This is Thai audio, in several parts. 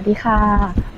วัสดีค่ะ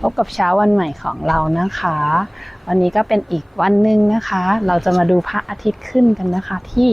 พบกับเช้าวันใหม่ของเรานะคะ วันนี้ก็เป็นอีกวันหนึ่งนะคะ เราจะมาดูพระอาทิตย์ขึ้นกันนะคะ ที่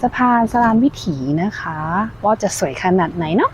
สะพานสลานวิถีนะคะ ว่าจะสวยขนาดไหนเนาะ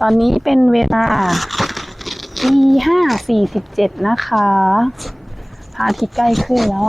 ตอนนี้เป็นเวลาตีห้าสี่สิบเจ็ดนะคะพระอาทิตย์ใกล้ขึ้นแล้ว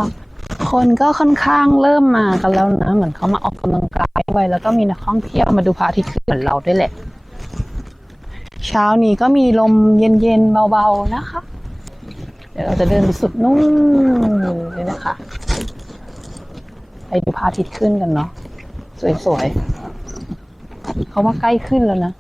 คนก็ค่อนข้างเริ่มมากันแล้วนะเหมือนเขามาออกกำลังกายด้วยแล้วก็มีนักท่องเที่ยวมาดูพระอาทิตย์ขึ้นเหมือนเราด้วยแหละ เช้านี้ก็มีลมเย็นๆเบาๆนะคะ เดี๋ยวเราจะเดินไปสุดนู่นเลยนะคะ ไปดูพระอาทิตย์ขึ้นกันเนาะสวยๆเขาว่าใกล้ขึ้นแล้วนะ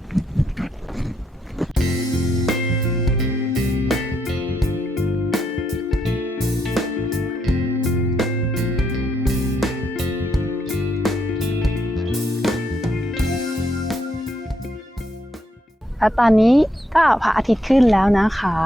แล้วตอนนี้ก็พระอาทิตย์ขึ้นแล้วนะคะ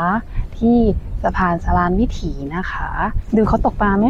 ที่สะพานสลานวิถีนะคะ ดูเขาตกปลาไหม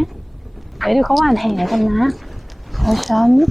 ไปดูเขาหว่านแหกันนะเช้าช้าๆนี้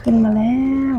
ขึ้นมาแล้ว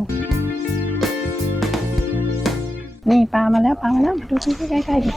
นี่ปลามาแล้วปลามาแล้วดูใกล้ๆดิ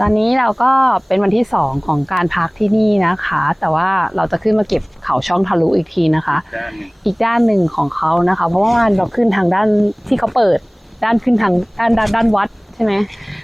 ตอนนี้เราก็เป็นวันที่สองของการพักที่นี่นะคะ แต่ว่าเราจะขึ้นมาเก็บเขาช่องทะลุอีกทีนะคะด้านหนึ่งอีกด้านหนึ่งของเขานะคะ เพราะว่าเราขึ้นทางด้านที่เขาเปิดด้านขึ้นทางด้านด้านด้านวัดใช่ไหม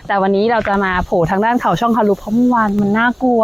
แต่วันนี้เราจะมาโผล่ทางด้านเขาช่องทะลุเพราะเมื่อวานมันน่ากลัว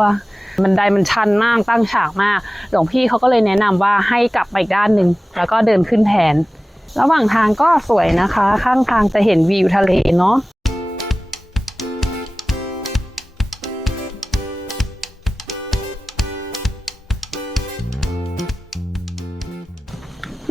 มันไดมันชันมากตั้งฉากมาก หลวงพี่เขาก็เลยแนะนำว่าให้กลับไปอีกด้านหนึ่งแล้วก็เดินขึ้นแทนระหว่างทางก็สวยนะคะ ข้างทางจะเห็นวิวทะเลเนาะ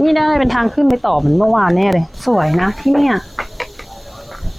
นี่ได้เป็นทางขึ้นไปต่อเหมือนเมื่อวานแน่เลย สวยนะที่เนี่ย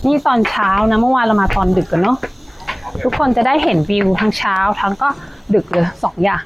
นี่ตอนเช้านะเมื่อวานเรามาตอนดึกกันเนาะทุกคนจะได้เห็นวิวทั้งเช้าทั้งก็ดึกเลยสองอย่าง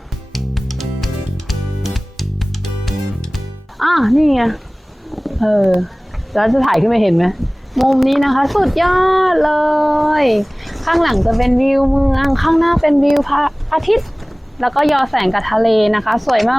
อ่านี่ไงเออแล้วจะถ่ายขึ้นไปเห็นไหมมุมนี้นะคะ สุดยอดเลย ข้างหลังจะเป็นวิวเมืองข้างหน้าเป็นวิวพระอาทิตย์ แล้วก็ยอแสงกับทะเลนะคะ สวยมา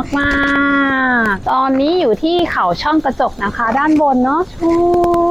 กๆตอนนี้อยู่ที่เขาช่องกระจกนะคะ ด้านบนเนาะชู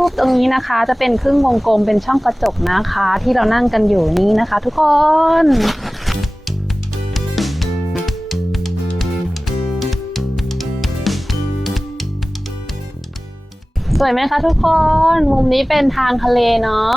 บตรงนี้นะคะจะเป็นครึ่งวงกลมเป็นช่องกระจกนะคะ ที่เรานั่งกันอยู่นี้นะคะ ทุกคนสวยไหมคะทุกคน มุมนี้เป็นทางทะเลเนาะ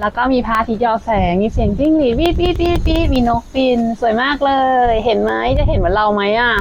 แล้วก็มีพระอาทิตย์ยอแสง มีเสียงจิ้งหรีดวีดวีดวีดวีดมีนกบิน สวยมากเลย เห็นไหมจะเห็นเหมือนเราไหมอะ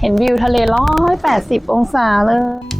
เห็นวิวทะเลร้อยแปดสิบองศาเลย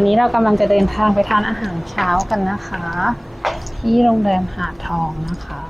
อนนี้เรากำลังจะเดินทางไปทานอาหารเช้ากันนะคะ ที่โรงแรมหาดทองนะคะ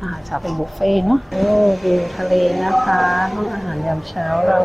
อาหารเช้าเป็นบุฟเฟ่ต์เนาะโอ้วิวทะเลนะคะห้องอาหารยามเช้าเรา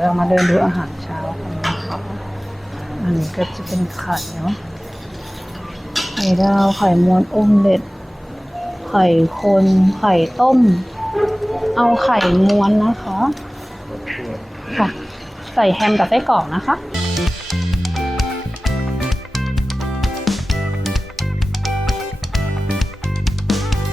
เรามาเดินดูอาหารเช้ากันนะคะอันนี้ก็จะเป็นไข่เนาะไข่ดาวไข่ม้วนอมเล็ดไข่คนไข่ต้ม เอาไข่ม้วนนะคะ ใส่แฮมกับไส้กรอกนะคะ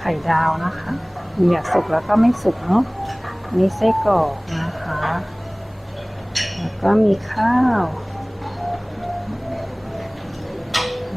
ไข่ดาวนะคะมีแบบสุกแล้วก็ไม่สุกเนาะมีไส้กรอกนะคะ แล้วก็มีข้าว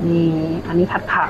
นี่อันนี้ผัดผัก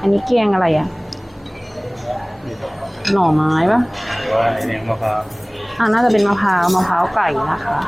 อันนี้แกงอะไรอะ่ะ หน่อไม้ปะหรือว่าไอ้เนี่ยมะพร้าวอ่าน่าจะเป็นมะพร้าวมะพร้าวไก่นะคะ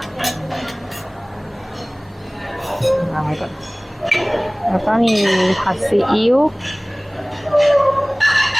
วางไว้ก่อนแล้วก็มีผัดซีอิ๊ว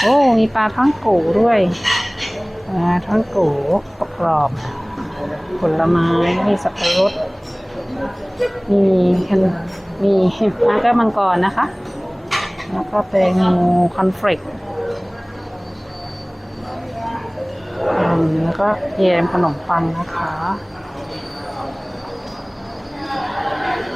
โอ้มีปลาท่องโกด้วยปลาท่องโกกรอบผลไม้มีสับปะรดมีแคนมีมาก็มังกรนะคะ แล้วก็เป็นงูคอนเฟลก อืมแล้วก็แยมขนมปังนะคะ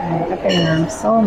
อันนี้ก็เป็นน้ำส้ม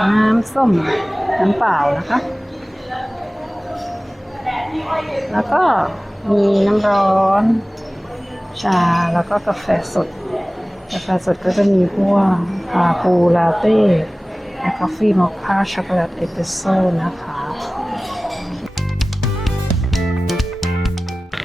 น้ำส้ม น้ำเปล่านะคะ แล้วก็มีน้ำร้อน ชาแล้วก็กาแฟสด กาแฟสดก็จะมีพวกคาปูลาเต้ กาแฟมอคค่าช็อกโกแลตเอสเปรสโซ่นะคะ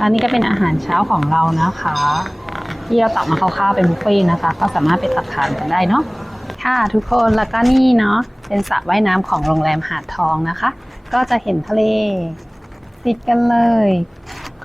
อันนี้ก็เป็นอาหารเช้าของเรานะคะที่เราตักมาคร่าวๆเป็นบุฟเฟ่นะคะ ก็สามารถไปตักทานกันได้เนาะค่ะทุกคนแล้วก็นี่เนาะเป็นสระว่ายน้ำของโรงแรมหาดทองนะคะ ก็จะเห็นทะเลติดกันเลย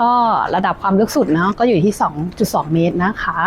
ก็ระดับความลึกสุดเนาะก็อยู่ที่ 2.2 เมตรนะคะ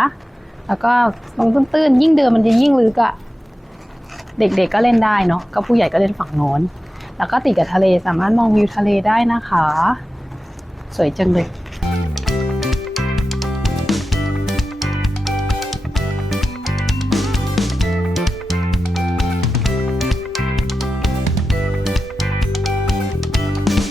แล้วก็ลงตื้นๆ ยิ่งเดินมันจะยิ่งลึกอะ เด็กๆก็เล่นได้เนาะก็ผู้ใหญ่ก็เล่นฝั่งโน้น แล้วก็ติดกับทะเลสามารถมองวิวทะเลได้นะคะ สวยจังเลย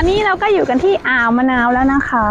อนนี้เราก็อยู่กันที่อ่าวมะนาวแล้วนะคะ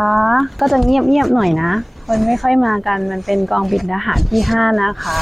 ก็จะเงียบๆหน่อยนะคนไม่ค่อยมากันมันเป็นกองบินทหารที่ 5 นะคะ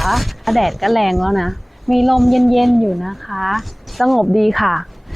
แดดก็แรงแล้วนะ มีลมเย็นๆอยู่นะคะ สงบดีค่ะ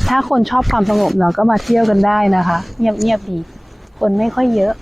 ถ้าคนชอบความสงบเราก็มาเที่ยวกันได้นะคะ เงียบๆดี คนไม่ค่อยเยอะ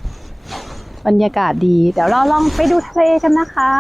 บรรยากาศดี เดี๋ยวเราลองไปดูทะเลกันนะคะ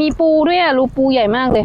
มีปูด้วยอะรูปูใหญ่มากเลย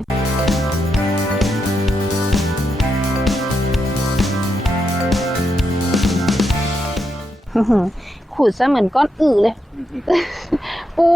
ขูดซะเหมือนก้อนอึเลย ปู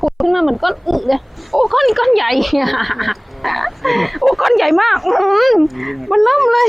ขูดขึ้นมาเหมือนก้อนอึเลย โอ้ก้อนนี้ก้อนใหญ่ โอ้ก้อนใหญ่มากอื้อหือมันเริ่มเลย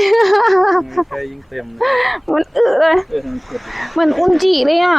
ใช่ยิ่งเต็มเลยมันอึเลยเออมันเกิดเหมือนอุนจิเลยอะ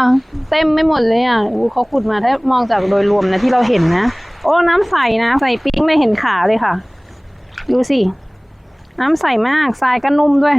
เต็มไม่หมดเลยอะอู้เขาขุดมาถ้ามองจากโดยรวมนะที่เราเห็นนะ โอ้น้ำใสนะใสปิ๊งเลยเห็นขาเลยค่ะ ดูสิ น้ำใสมากทรายก็นุ่มด้วย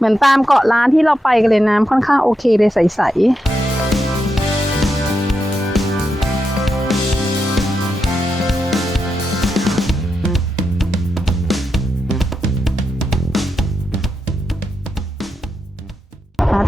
เหมือนตามเกาะล้านที่เราไปกันเลยน้ำค่อนข้างโอเคเลยใสๆ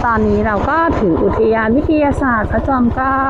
ตอนนี้เราก็ถึงอุทยานวิทยาศาสตร์พระจอมเกล้า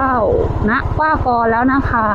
ณว่ากอแล้วนะคะ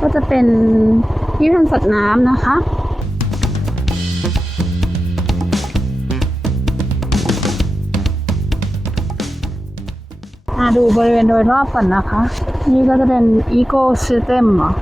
ก็จะเป็นพิพิธภัณฑ์สัตว์น้ำนะคะ ดูบริเวณโดยรอบก่อนนะคะ นี่ก็จะเป็นอีโ s ซิสเต็มเหรอ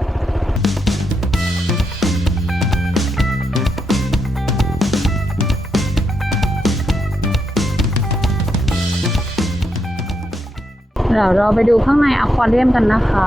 เดี๋ยวเราไปดูข้างในอควาเรียมกันนะคะ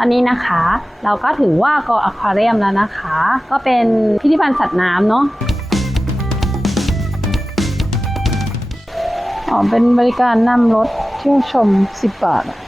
อันนี้นะคะ เราก็ถือว่ากออควาเรียมแล้วนะคะ ก็เป็นพิพิธภัณฑ์สัตว์น้ำเนาะอ๋อเป็นบริการนั่งรถ เที่ยวชม10บาทอะ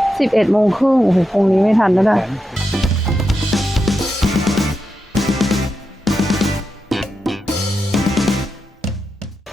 11โมงครึ่งโอ้โหคงนี้ไม่ทันแล้วนะ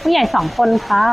ผู้ใหญ่สองคนค่ะ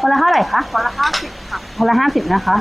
คนละเท่าไหร่คะคนละห้าสิบค่ะคนละห้าสิบนะคะ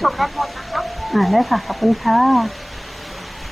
ชมด้านบนนะคะอ่าได้ค่ะขอบคุณค่ะ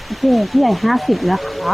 โอเคพี่ใหญ่ห้าสิบนะคะ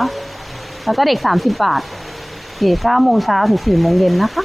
แล้วก็เด็กสามสิบบาทเกี่เก้าโมงเช้าถึงสี่โมงเย็นนะคะ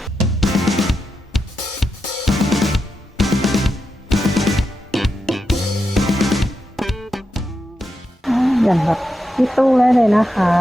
อย่างแบบที่ตู้ได้เลยนะคะ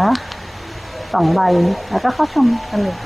สองใบแล้วก็เข้าชมกันเลย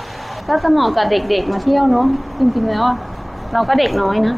ก็จะเหมาะกับเด็กๆมาเที่ยวเนาะจริงๆแล้วอะเราก็เด็กน้อยนะ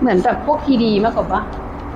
เหมือนแบบพวกทีดีมากกว่าปะ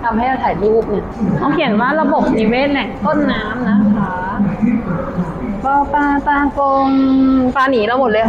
ทำให้เราถ่ายรูปเนี่ยเขาเขียนว่าระบบนิเวศแหล่งต้นน้ำนะคะปอปลาตากงปลาหนีเราหมดเลย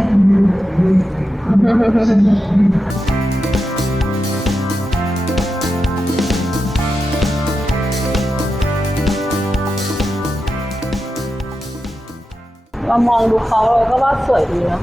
เรามองดูเขาเราก็ว่าสวยดีเนาะ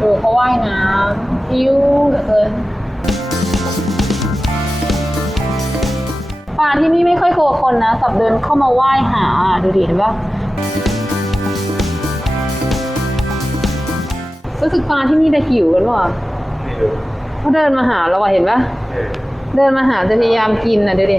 ดูเขาว่ายน้ำพิ้วเหลือเกินปลาที่นี่ไม่ค่อยกลัวคนนะกับเดินเข้ามาว่ายหาอะดูดิเห็นปะรู้สึกปลาที่นี่จะหิวกันว่ะไม่รู้เขาเดินมาหาเราอะเห็นปะเออเดินมาหาจะพยายามกินอะดูดิ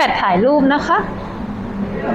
แฟลชถ่ายรูปนะคะ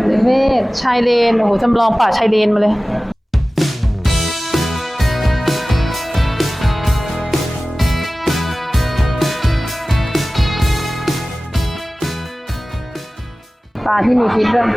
นิเวศชายเลน โอ้โห จำลองป่าชายเลนมาเลยปลาที่มีพิษด้วย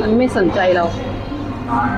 อันไม่สนใจเรา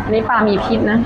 อันนี้ปลามีพิษนะ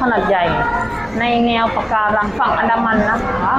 ขนาดใหญ่ ในแนวปะการังฝั่งอันดามันนะคะ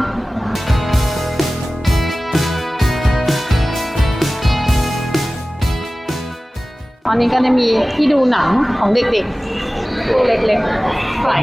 ตอนนี้ก็จะมีที่ดูหนังของเด็กๆตู้เล็กๆใส่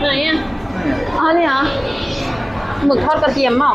ไหนอะอ๋อเนี่ยเหรอหมึกทอดกระเทียมเปล่า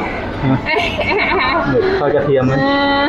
หมึกทอดกระเทียมไหมเออ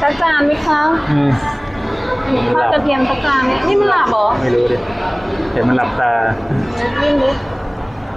สักจานไหมคะเออหมึกทอดกระเทียมสักจานไหมนี่มันหลับเหรอไม่รู้ดิเห็นมันหลับตาไม่รู้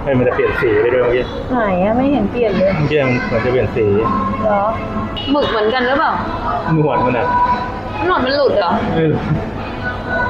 เฮ้ยมันจะเปลี่ยนสีไปด้วยเมื่อกี้ไหนอะไม่เห็นเปลี่ยนเลยเมื่อกี้มันเหมือนจะเปลี่ยนสีเหรอหมึกเหมือนกันหรือเปล่าหนวดมันอะหนอนมันหลุดเหรอเออ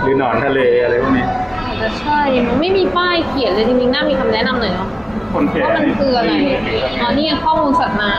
หรือหนอนทะเลอะไรพวกนี้อาจจะใช่มันไม่มีป้ายเขียนเลยจริงๆน่ามีคำแนะนำหน่อยเนาะคนแก่ว่ามันคืออะไรอ๋อนี่ข้อมูลสัตว์น้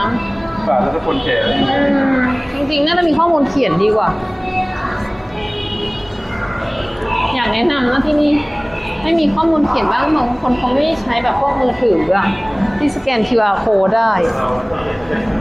ปลาแล้วก็คนแก่ำอืมจริงๆน่าจะมีข้อมูลเขียนดีกว่าอยาก แนะนำนะที่นี่ให้มีข้อมูลเขียนบ้างบางคนเขาไม่ใช้แบบพวกมือถืออะที่สแกน QR code ได้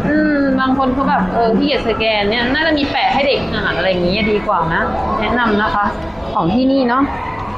อืมบางคนเขาแบบเออที่เกียจสแกนเนี่ยน่าจะมีแปะให้เด็กอ่านอะไรอย่างนี้ดีกว่านะ แนะนำนะคะ ของที่นี่เนาะ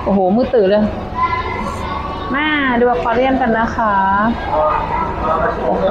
โอ้โหมือตื่นเลยมาดูอควาเรียมกันนะคะ โอ้โห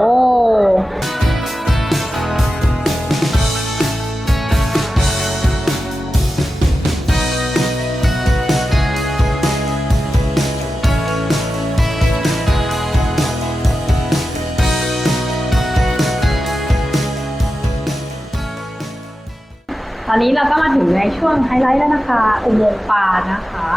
อนนี้เราก็มาถึงในช่วงไฮไลท์แล้วนะคะ อุโมงค์ปลานะคะ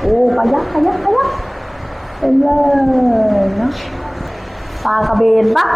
โอ้ปลายักษ์ปลายักษ์ปลายักษ์เต็มเลยเนาะปลากระเบนปะ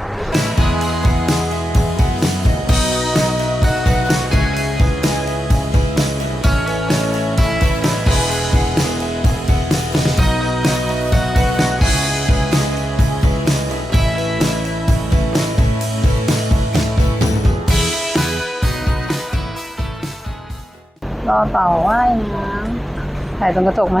รอเต่าว่ายน้ำถ่ายตรงกระจกไหม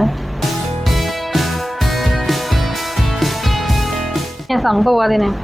เนี่ยสองตัวเลยเนี่ย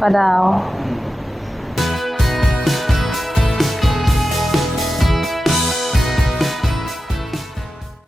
ปลาดาว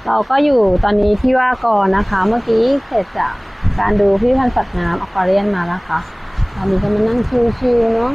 เราก็อยู่ตอนนี้ที่ว่ากอนะคะ เมื่อกี้เสร็จจากการดูพิพิธภัณฑ์สัตว์น้ำอควาเรียนมาแล้วค่ะตอนนี้ก็มานั่งชิลๆเนาะ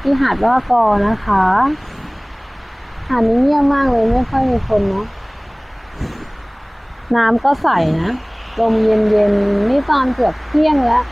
ที่หาดว่ากอนะคะ หาดนี้เงียบมากเลยไม่ค่อยมีคนเนาะน้ำก็ใสนะลมเย็นๆนี่ตอนเกือบเที่ยงแล้ว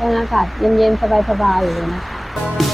บรรยากาศเย็นๆสบายๆอยู่เลยนะคะ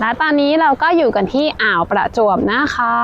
และตอนนี้เราก็อยู่กันที่อ่าวประจวบนะคะ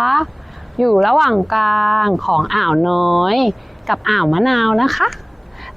อยู่ระหว่างกลางของอ่าวน้อย กับอ่าวมะนาวนะคะ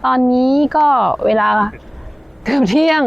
ตอนนี้ก็เวลาเกือบเที่ยง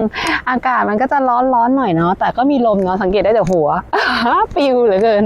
อากาศมันก็จะร้อนร้อนๆหน่อยเนาะแต่ก็มีลมเนาะสังเกตได้จากหัวปิวเหลือเกิน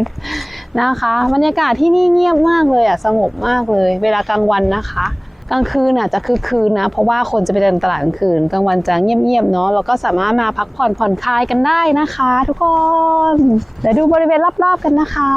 นะคะ บรรยากาศที่นี่เงียบมากเลยอะสงบมากเลย เวลากลางวันนะคะ กลางคืนอะจะคือคืนนะ เพราะว่าคนจะไปเดินตลาดกลางคืนกลางวันจะเงียบๆเนาะแล้วก็สามารถมาพักผ่อนผ่อนคลายกันได้นะคะ ทุกคนเดี๋ยวดูบริเวณรอบๆกันนะคะ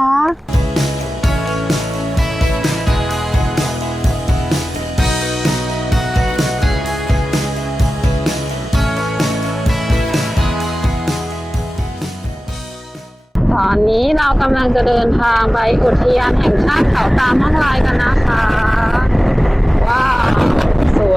ตอนนี้เรากำลังจะเดินทางไปอุทยานแห่งชาติเขาตามห้องลายกันนะคะ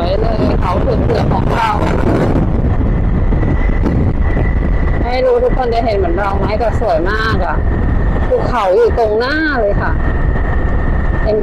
วยเลยเขาเผือกๆของเราไม่รู้ทุกคนจะเห็นเหมือนเราไหมแต่สวยมากอะ่ะภูเขาอยู่ตรงหน้าเลยค่ะ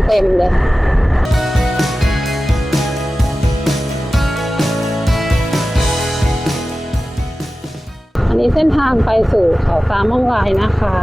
เต็มๆเลยอันนี้เส้นทางไปสู่เขาตามม่องลายนะคะ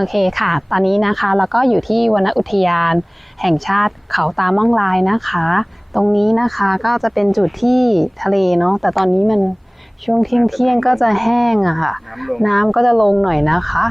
โอเคค่ะ ตอนนี้นะคะเราก็อยู่ที่วนอุทยาน แห่งชาติเขาตาม่องลายนะคะ ตรงนี้นะคะก็จะเป็นจุดที่ทะเลเนาะแต่ตอนนี้มันช่วงเที่ยงเที่ยงๆก็จะแห้งอะค่ะน้ำลงน้ำก็จะลงหน่อยนะคะ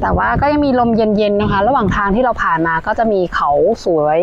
แต่ว่าก็ยังมีลมเย็นๆนะคะ ระหว่างทางที่เราผ่านมาก็จะมีเขาสวย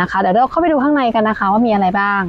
นะคะ เดี๋ยวเราเข้าไปดูข้างในกันนะคะ ว่ามีอะไรบ้าง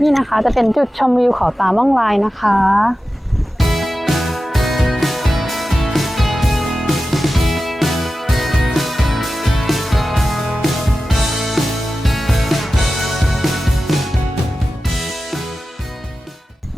นี่นะคะจะเป็นจุดชมวิวเขาตาม่องลายนะคะ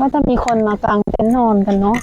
ก็จะมีคนมากางเต็นท์นอนกันเนาะ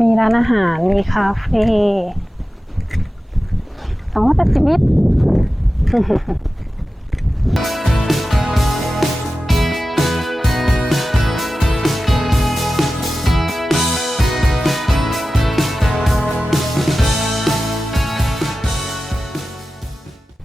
มีร้านอาหาร มีคาเฟ่สองร้อยแปดสิบนิด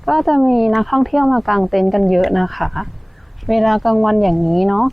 ก็จะมีนักท่องเที่ยวมากางเต็นท์กันเยอะนะคะ เวลากลางวันอย่างนี้เนาะ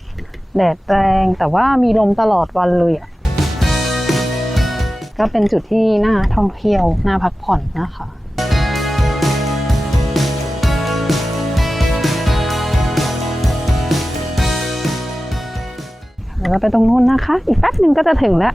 แดดแรงแต่ว่ามีลมตลอดวันเลยอะก็เป็นจุดที่น่าท่องเที่ยวน่าพักผ่อนนะคะแล้วก็ไปตรงนู้นนะคะ อีกแป๊บหนึ่งก็จะถึงแล้ว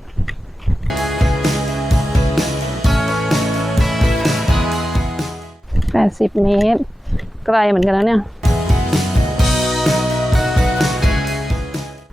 แปดสิบเมตร ไกลเหมือนกันแล้วเนี่ย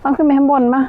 ต้องขึ้นไปข้างบนปะ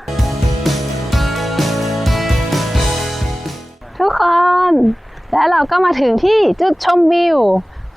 ทุกคน และเราก็มาถึงที่จุดชมวิว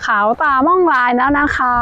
เขาตาม่องลายแล้วนะคะ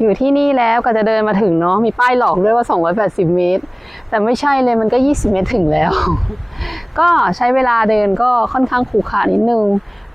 อยู่ที่นี่แล้วก็จะเดินมาถึงเนาะมีป้ายหลอกด้วยว่า 280 เมตร แต่ไม่ใช่เลยมันก็ 20 เมตรถึงแล้ว ก็ใช้เวลาเดินก็ค่อนข้างขรุขระนิดนึง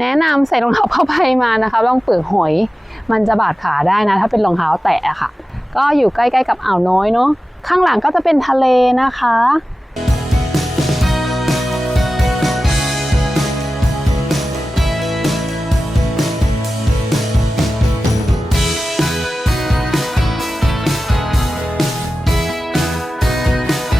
แนะนำใส่รองเท้าผ้าใบมานะคะรองเปลือกหอย มันจะบาดขาได้นะ ถ้าเป็นรองเท้าแตะอะค่ะ ก็อยู่ใกล้ ๆ กับอ่าวน้อยเนาะ ข้างหลังก็จะเป็นทะเลนะคะ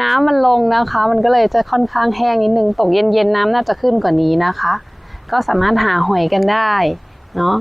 น้ำมันลงนะคะ มันก็เลยจะค่อนข้างแห้งนิดนึง ตกเย็นๆ น้ำน่าจะขึ้นกว่านี้นะคะ ก็สามารถหาหอยกันได้เนาะ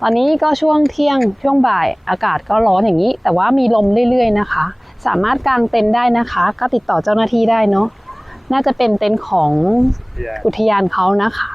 ตอนนี้ก็ช่วงเที่ยงช่วงบ่ายอากาศก็ร้อนอย่างนี้ แต่ว่ามีลมเรื่อยๆนะคะ สามารถกางเต็นท์ได้นะคะ ก็ติดต่อเจ้าหน้าที่ได้เนาะน่าจะเป็นเต็นท์ของอุทยานเขานะคะ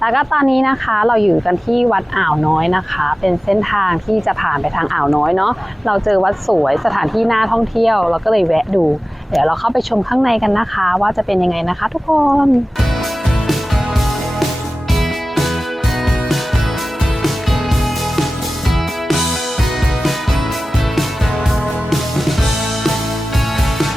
แล้วก็ตอนนี้นะคะเราอยู่กันที่วัดอ่าวน้อยนะคะ เป็นเส้นทางที่จะผ่านไปทางอ่าวน้อยเนาะเราเจอวัดสวยสถานที่น่าท่องเที่ยว เราก็เลยแวะดู เดี๋ยวเราเข้าไปชมข้างในกันนะคะ ว่าจะเป็นยังไงนะคะ ทุกคน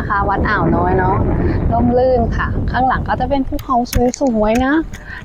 นะคะ วัดอ่าวน้อยเนาะร่มรื่นค่ะ ข้างหลังก็จะเป็นภูเขาสวยๆนะ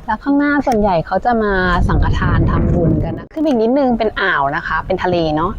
แล้วข้างหน้าส่วนใหญ่เขาจะมาสังฆทานทำบุญกันนะขึ้นอีกนิดนึงเป็นอ่าวนะคะ เป็นทะเลเนาะ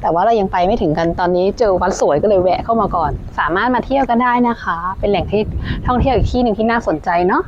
แต่ว่าเรายังไปไม่ถึงกันตอนนี้เจอวัดสวยก็เลยแวะเข้ามาก่อน สามารถมาเที่ยวกันได้นะคะ เป็นแหล่งที่ท่องเที่ยวอีกที่หนึ่งที่น่าสนใจเนาะ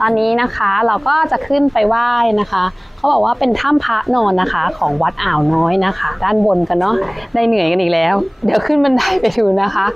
ตอนนี้นะคะเราก็จะขึ้นไปไหว้นะคะ เขาบอกว่าเป็นถ้ำพระนอนนะคะ ของวัดอ่าวน้อยนะคะ ด้านบนกันเนาะได้เหนื่อยกันอีกแล้ว เดี๋ยวขึ้นบันไดไปดูนะคะ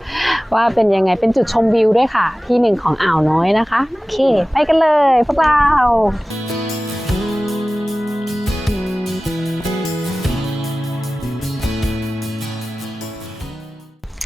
ว่าเป็นยังไงเป็นจุดชมวิวด้วยค่ะ ที่หนึ่งของอ่าวน้อยนะคะโอเค ไปกันเลยพวกเรา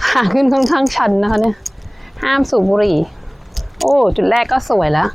นทาขึ้นค่อนข้างชันนะคะเนี่ย ห้ามสูบบุหรี่ โอ้ จุดแรกก็สวยแล้ว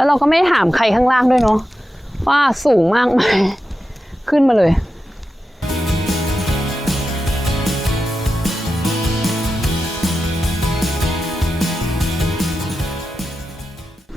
แล้วเราก็ไม่ถามใครข้างล่างด้วยเนาะว่าสูงมากไหมขึ้นมาเลย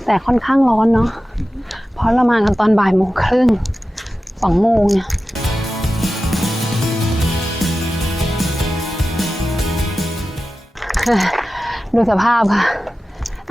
แต่ค่อนข้างร้อนเนาะ เพราะเรามากันตอนบ่ายโมงครึ่งสองโมงเนี่ย ดูสภาพค่ะ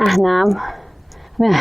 อะน้ำ เนี่ย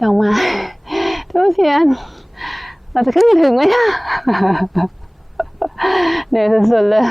ดอกไม้ทุกเทียน เราจะขึ้นไปถึงไหมอะเหนื่อยสุดๆเลย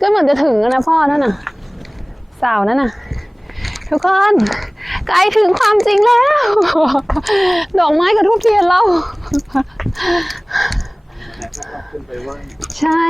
ก็เหมือนจะถึงแล้วนะพ่อนั่นน่ะสาวนั่นน่ะ ทุกคนใกล้ถึงความจริงแล้ว ดอกไม้กับทุกเทียนเรา ใช่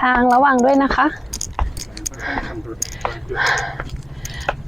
ทางระวังด้วยนะคะ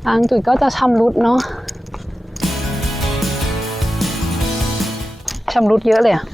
บางจุดก็จะชำรุดเนาะชำรุดเยอะเลยอะ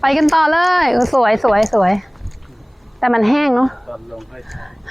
ไปกันต่อเลยสวยสวยสวย แต่มันแห้งเนาะตอนลงให้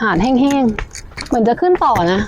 หาดแห้งๆ เหมือนจะขึ้นต่อนะ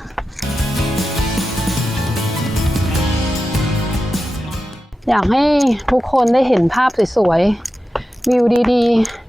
อยากให้ทุกคนได้เห็นภาพสวยๆ วิวดี ๆ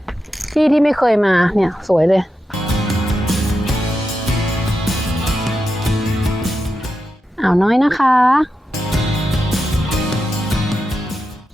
ที่ที่ไม่เคยมาเนี่ยสวยเลยอ่าวน้อยนะคะ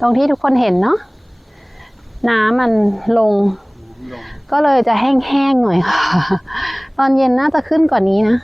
ตรงที่ทุกคนเห็นเนาะน้ำมันลงลง ก็เลยจะแห้งๆหน่อยค่ะ ตอนเย็นน่าจะขึ้นกว่านี้นะ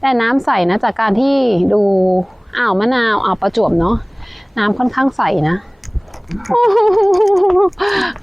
แต่น้ำใสนะจากการที่ดูอ่าวมะนาวอ่าวประจวบเนาะน้ำค่อนข้างใสนะ โอ้โห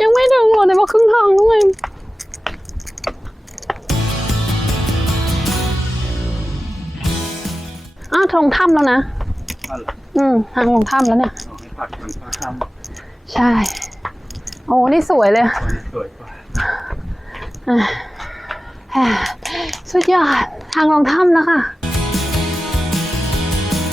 ยังไม่ถึงหรอกแต่ว่าครึ่งทางด้วยอ้าวทางถ้ำแล้วนะ นั่นแหละอืมทางลงถ้ำแล้วเนี่ย เอาให้ผักมันก็ทำใช่ โอ้นี่สวยเลยตอนนี้สวยกว่าอะแหม่สุดยอด ทางลงถ้ำแล้วค่ะ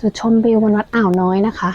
จุดชมวิวบนวัดอ่าวน้อยนะคะ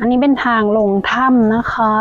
อันนี้เป็นทางลงถ้ำนะคะ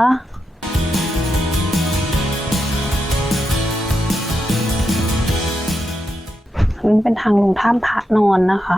อันนี้เป็นทางลงถ้ำพระนอนนะคะ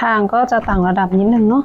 ทางก็จะต่างระดับนิดนึงเนาะ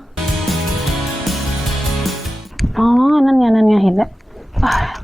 อ๋อ นั่นไง นั่นไง เห็นแล้ว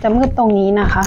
จะมืดตรงนี้นะคะ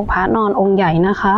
อ้โหพระนอนองค์ใหญ่นะคะ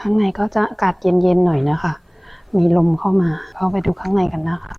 ข้างในก็จะอากาศเย็นๆหน่อยนะคะ มีลมเข้ามา เข้าไปดูข้างในกันนะคะ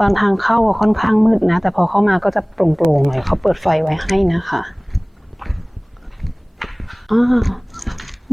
ตอนทางเข้าค่อนข้างมืดนะ แต่พอเข้ามาก็จะโปร่งๆหน่อยเขาเปิดไฟไว้ให้นะคะอ่า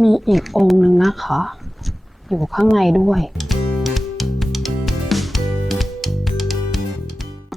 มีอีกองค์หนึ่งนะคะ อยู่ข้างในด้วย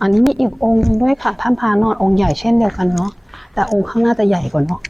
อันนี้มีอีกองค์หนึ่งด้วยค่ะท่านพานอนองค์ใหญ่เช่นเดียวกันเนาะแต่องค์ข้างหน้าจะใหญ่กว่าเนาะ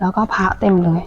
แล้วก็พระเต็มเลย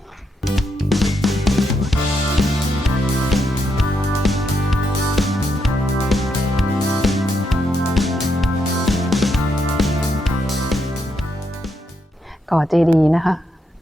ก่อเจดีย์นะคะ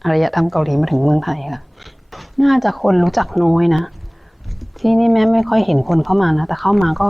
อารยธรรมเกาหลีมาถึงเมืองไทยค่ะ น่าจะคนรู้จักน้อยนะ ที่นี่แม่ไม่ค่อยเห็นคนเข้ามานะ แต่เข้ามาก็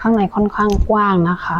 ข้างในค่อนข้างกว้างนะคะ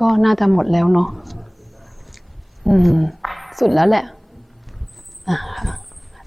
ก็น่าจะหมดแล้วเนาะอืม สุดแล้วแหละ อะ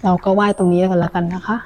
เราก็ไหว้ตรงนี้กันแล้วกันนะคะ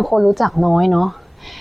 ยังคนรู้จักน้อยเนาะ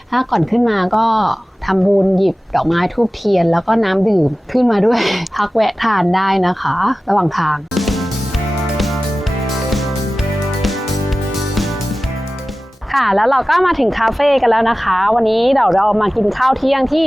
ถ้าก่อนขึ้นมาก็ทำบุญหยิบดอกไม้ทูบเทียน แล้วก็น้ำดื่มขึ้นมาด้วย พักแวะทานได้นะคะ ระหว่างทาง ค่ะ แล้วเราก็มาถึงคาเฟ่กันแล้วนะคะ วันนี้เดี๋ยวเรามากินข้าวเที่ยงที่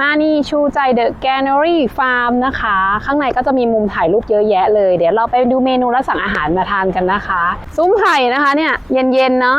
มานีชูใจเดอะแกนอรี่ฟาร์มนะคะ ข้างในก็จะมีมุมถ่ายรูปเยอะแยะเลย เดี๋ยวเราไปดูเมนูและสั่งอาหารมาทานกันนะคะ ซุ้มไข่นะคะเนี่ย เย็นๆเนาะ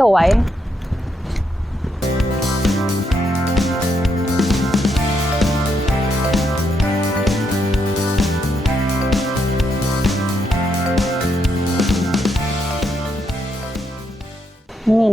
สวยๆ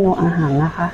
นูอาหารนะคะ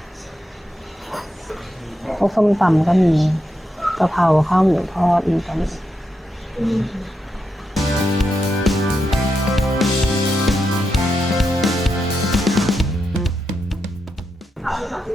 พวกส้มตำก็มีกะเพราข้าวหมูทอดมีตอนนี้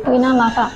อุ้ยน่ารักอะ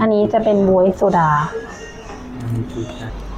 อันนี้จะเป็นบวยโซดา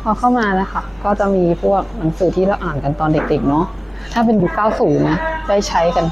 พอเข้ามานะคะก็จะมีพวกหนังสือที่เราอ่านกันตอนเด็กๆเนาะ ถ้าเป็นยุค90นะ ได้ใช้กัน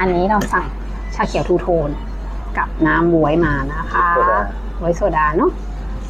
อันนี้เราสั่งชาเขียวทูโทน กับน้ำบวยมานะคะบวยโซดาเนาะ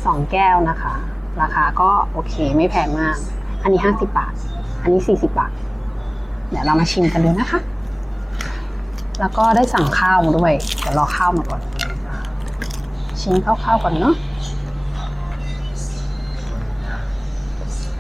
สองแก้วนะคะ ราคาก็โอเคไม่แพงมาก อันนี้50บาท อันนี้40บาท เดี๋ยวเรามาชิมกันดูนะคะ แล้วก็ได้สั่งข้าวมาด้วย เดี๋ยวรอข้าวมาก่อน ชิมข้าวๆก่อนเนาะ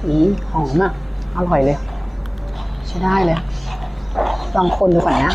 อืมหอมอะ อร่อยเลย ใช้ได้เลย ลองคนดูก่อนนะ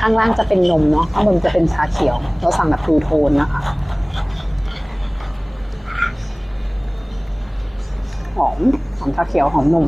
ข้างล่างจะเป็นนมเนาะข้างบนจะเป็นชาเขียว เราสั่งแบบทูโทนนะคะหอมหอมชาเขียวหอมนม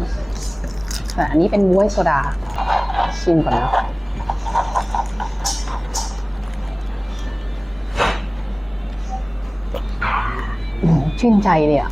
แต่อันนี้เป็นบ๊วยโซดา ชิมก่อนนะอืมชื่นใจเลยอะ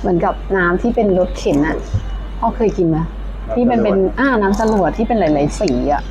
เหมือนกับน้ำที่เป็นรสเข็นอะพ่อเคยกินไหมที่มันเป็นอ่าน้ำจรวดที่เป็นหลาย ๆ สีอะ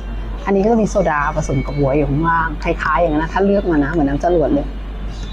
อันนี้ก็จะมีโซดาผสมกับหัวยอยู่ข้างล่างคล้ายๆอย่างนั้นนะถ้าเลือกมานะเหมือนน้ำจรวดเลย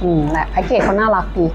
อืมและแพ็กเกจเขาน่ารักดี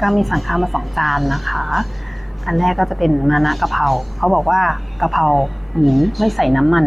ก็มีสั่งข้าวมาสองจานนะคะ อันแรกก็จะเป็นมานะกะเพราเขาบอกว่ากะเพราหมูไม่ใส่น้ำมัน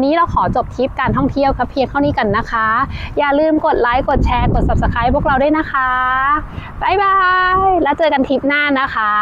วันนี้เราขอจบทริปการท่องเที่ยวครับเพียงเท่านี้กันนะคะ อย่าลืมกดไลค์กดแชร์กด subscribe พวกเราด้วยนะคะบ๊ายบายแล้วเจอกันทริปหน้านะคะ